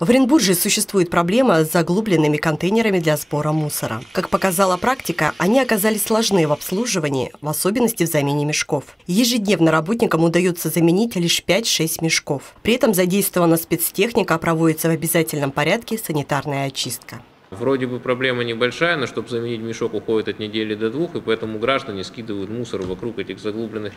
В Оренбурге существует проблема с заглубленными контейнерами для сбора мусора. Как показала практика, они оказались сложны в обслуживании, в особенности в замене мешков. Ежедневно работникам удается заменить лишь 5-6 мешков. При этом задействована спецтехника, проводится в обязательном порядке санитарная очистка. Вроде бы проблема небольшая, но чтобы заменить мешок уходит от недели до двух, и поэтому граждане скидывают мусор вокруг этих заглубленных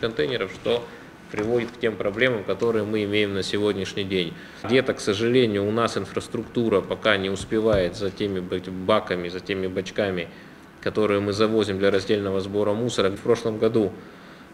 контейнеров, что приводит к тем проблемам, которые мы имеем на сегодняшний день. Где-то, к сожалению, у нас инфраструктура пока не успевает за теми баками, за теми бачками, которые мы завозим для раздельного сбора мусора. В прошлом году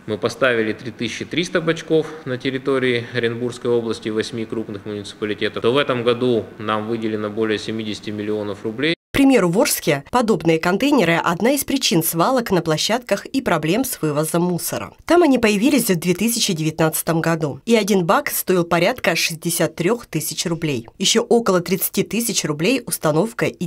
мы поставили 3300 бачков на территории Оренбургской области, 8 крупных муниципалитетов. То в этом году нам выделено более 70 миллионов рублей примеру, в Орске подобные контейнеры – одна из причин свалок на площадках и проблем с вывозом мусора. Там они появились в 2019 году. И один бак стоил порядка 63 тысяч рублей. Еще около 30 тысяч рублей установка и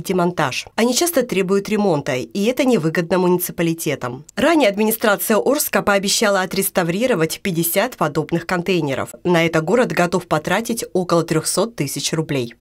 демонтаж. Они часто требуют ремонта, и это невыгодно муниципалитетам. Ранее администрация Орска пообещала отреставрировать 50 подобных контейнеров. На это город готов потратить около 300 тысяч рублей.